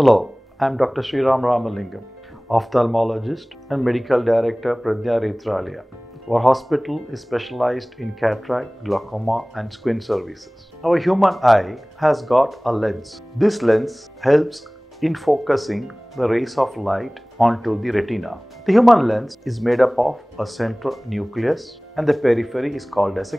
Hello, I'm Dr. Sriram Ramalingam, ophthalmologist and medical director Pradnya Nethralaya. Our hospital is specialized in cataract, glaucoma, and squint services. Our human eye has got a lens. This lens helps in focusing the rays of light onto the retina. The human lens is made up of a central nucleus and the periphery is called as a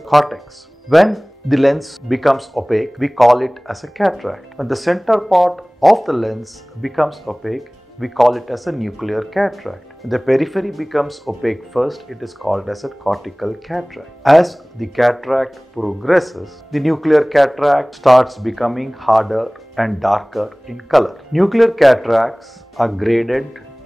cortex. When the lens becomes opaque, we call it as a cataract. When the center part of the lens becomes opaque, we call it as a nuclear cataract. The periphery becomes opaque first, it is called as a cortical cataract. As the cataract progresses, the nuclear cataract starts becoming harder and darker in color. Nuclear cataracts are graded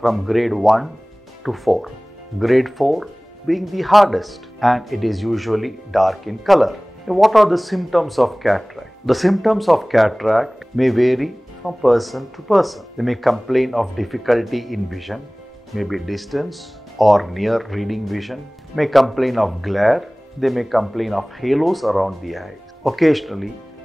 from grade 1 to 4. Grade 4 being the hardest and it is usually dark in color. What are the symptoms of cataract? The symptoms of cataract may vary from person to person. They may complain of difficulty in vision, maybe distance or near reading vision, may complain of glare, they may complain of halos around the eyes. Occasionally,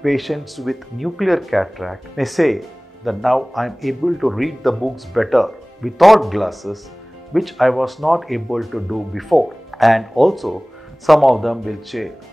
patients with nuclear cataract may say that now I am able to read the books better without glasses, which I was not able to do before. And also, some of them will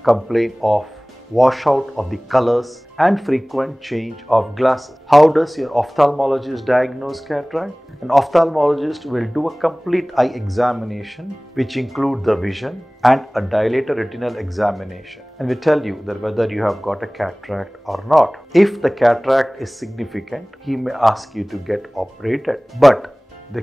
complain of washout of the colors and frequent change of glasses. How does your ophthalmologist diagnose cataract? An ophthalmologist will do a complete eye examination which include the vision and a dilator retinal examination and will tell you that whether you have got a cataract or not. If the cataract is significant, he may ask you to get operated. But the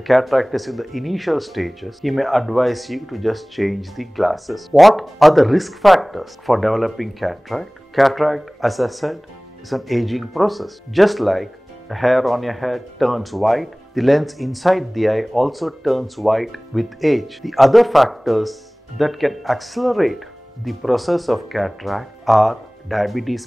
cataract is in the initial stages, he may advise you to just change the glasses. What are the risk factors for developing cataract? Cataract, as I said, is an aging process. Just like the hair on your head turns white, the lens inside the eye also turns white with age. The other factors that can accelerate the process of cataract are diabetes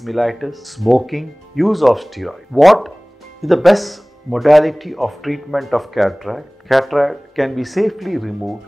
mellitus, smoking, use of steroid. What is the best modality of treatment of cataract, cataract can be safely removed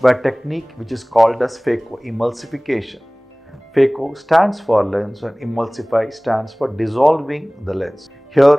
by a technique which is called as phaco emulsification. Phaco stands for lens and emulsify stands for dissolving the lens. Here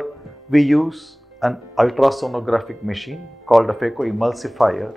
we use an ultrasonographic machine called a phaco emulsifier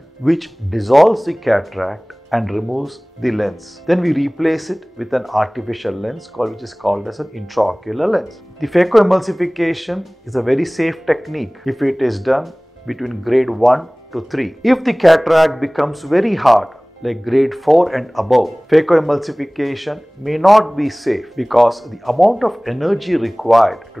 which dissolves the cataract and removes the lens. Then we replace it with an artificial lens called which is called as an intraocular lens. The phacoemulsification is a very safe technique if it is done between grade 1 to 3. If the cataract becomes very hard like grade 4 and above, phacoemulsification may not be safe because the amount of energy required to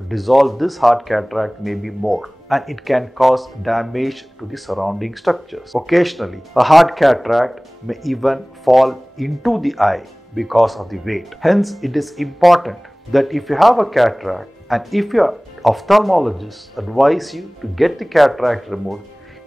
dissolve this hard cataract may be more and it can cause damage to the surrounding structures. Occasionally, a hard cataract may even fall into the eye because of the weight. Hence, it is important that if you have a cataract and if your ophthalmologist advise you to get the cataract removed,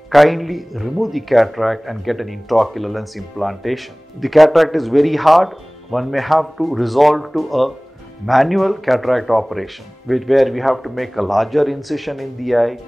kindly remove the cataract and get an intraocular lens implantation. The cataract is very hard, one may have to resolve to a manual cataract operation where we have to make a larger incision in the eye,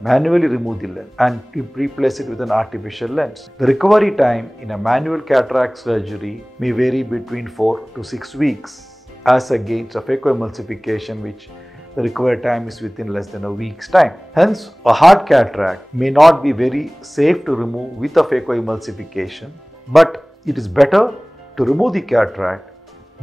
manually remove the lens and replace it with an artificial lens. The recovery time in a manual cataract surgery may vary between 4 to 6 weeks as against a phacoemulsification which the recovery time is within less than a week's time. Hence, a hard cataract may not be very safe to remove with a phacoemulsification, but it is better to remove the cataract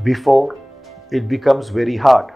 before it becomes very hard.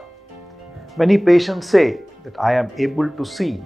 Many patients say that I am able to see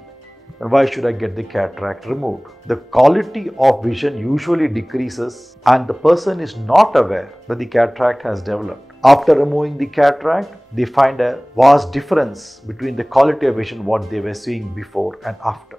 and why should I get the cataract removed? The quality of vision usually decreases and the person is not aware that the cataract has developed. After removing the cataract, they find a vast difference between the quality of vision what they were seeing before and after.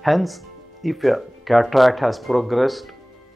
Hence, if a cataract has progressed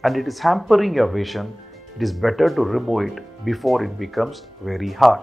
and it is hampering your vision, it is better to remove it before it becomes very hard.